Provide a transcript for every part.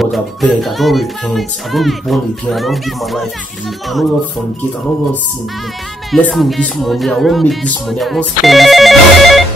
God, I beg, I don't repent, I don't be born again, I don't give my life to you. I don't want fornicate, I don't want sin. Bless me with this money, I won't make this money, I won't spend this money.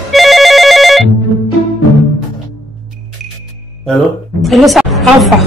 Hello? Hello sir, Alpha.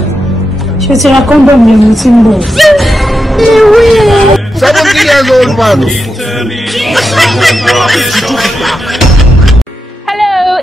Ṣé o ti ra kọ́ńdọ̀mù mi mo ti ń bọ̀? Seventy years old man.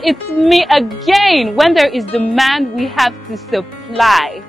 It's me again. When there is demand, we have to supply.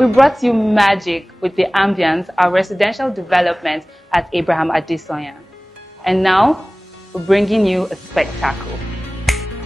We brought you magic with the ambience, our residential development at Abraham Adesanya. And now, we're bringing you a spectacle.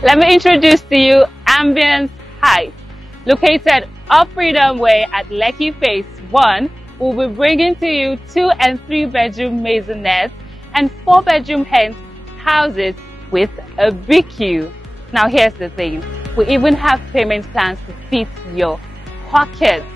Let me introduce to you Ambience Heights, located off Freedom Way at Lekki Phase 1. We'll be bringing to you two and three bedroom maisonettes and four bedroom hens houses with a BQ. Now here's the thing. We even have payment plans to fit your pockets.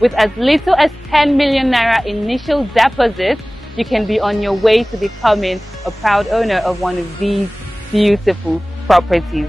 With as little as 10 million naira initial deposit, you can be on your way to becoming a proud owner of one of these beautiful properties.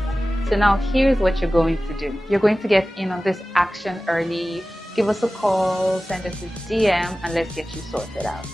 So now here's what you're going to do. You're going to get in on this action early. Give us a call, send us a DM, and let's get you sorted out.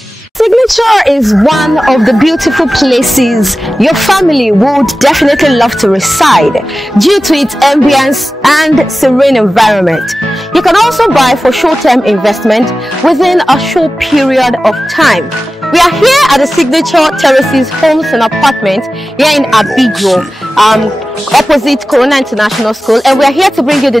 Signature is one of the beautiful places your family would definitely love to reside due to its ambience and serene environment. You can also buy for short-term investment within a short period of time. We are here at the Signature Terraces Homes and Apartments here in Abijo, um, opposite Corona International School, and we are here to bring you the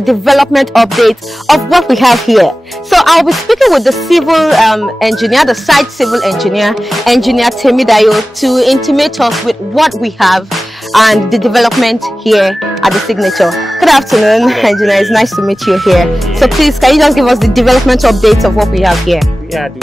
development update of what we have here. So I'll be speaking with the civil um, engineer, the site civil engineer, engineer Temidayo, to intimate us with what we have and the development here at the signature. Good afternoon, engineer. It's nice to meet you here. So please, can you just give us the development updates of what we have here? Yeah, the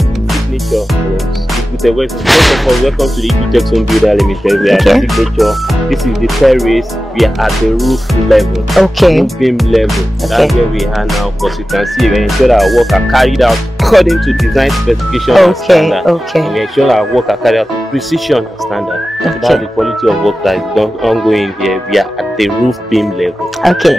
signature West. First of all, welcome to the Equitech Home Builder Limited. We are Okay. the signature. This is the terrace. We are at the roof level. Okay. Roof beam level. Okay. That's where we are now. Because you can see, we ensure that our work are carried out according to design specification and Okay, standard. okay. And we ensure our work are carried out with precision and standard. So Okay. that's the quality of work that is done ongoing here. We are at the roof beam level. Okay.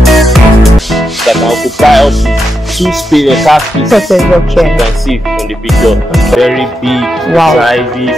That can occupy up to two space, car spaces. Okay. You can see from the picture. Very big Wow. sizes.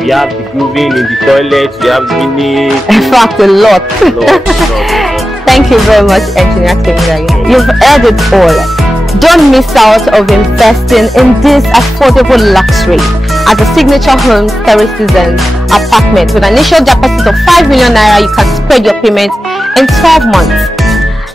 We have the grooving in the toilet. We have mini. In fact, a lot. lot, lot, lot. Thank you very much, Engineer Temidayo. You've heard it all. Don't miss out of investing in this affordable luxury at the Signature Homes Terraces and Apartment with an initial deposit of 5 million naira. You can spread your payment in 12 months.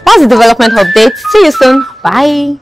That's the development update. See you soon. Bye.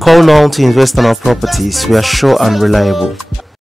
Call now to invest in our properties. We are sure and reliable.